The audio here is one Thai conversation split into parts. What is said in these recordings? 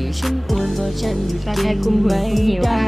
ที่ฉันอ้วนเพราะฉันหยุดชาไทยคุมหุ่นคุมหิวค่ะ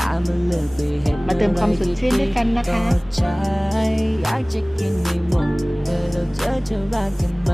ตามมาเลิกไปเห็นมาเติมความสดชื่นด้วยกันนะคะก็ใจอยากจะกินให้หมดเธอแล้วเธอจะรักกันไหม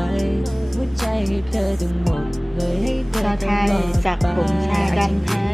หัวใจให้เธอทั้งหมดเลยให้เธอชาไทยจากผงชาดำแท้นะคะ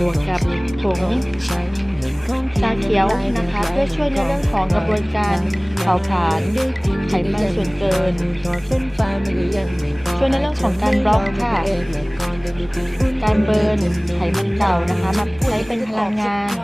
บวกกับผงฉันเห็นของกินชาเขียวนะคะเพื่อช่วยในเรื่องของกระบวนการเผาผลาญไขมันส่วนเกิน ช่วยในเรื่องของการบล็อกค่ะ การเบิร์นไขมันเก่านะคะมาใช้เป็นพลังงาน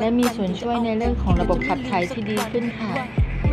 และมีส่วนช่วยในเรื่องของระบบขับถ่ายที่ดีขึ้นค่ะ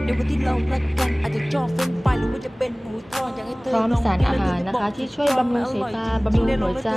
เดี๋ยววันที่เรารักกันอาจจะชอเฟ้นไฟหรือว่า จะเป็นหมูทอดอยากให้เธอพร้อมสารอาหารนะคะที่ช่วยบำรุงสายตาบำรุงหัวใจ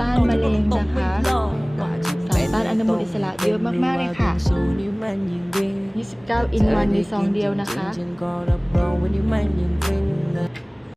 ต้านมะเร็งนะคะสารต้านอนุมูลอิสระเยอะมากๆเลยค่ะ 29 อินวันมีซองเดียวนะคะ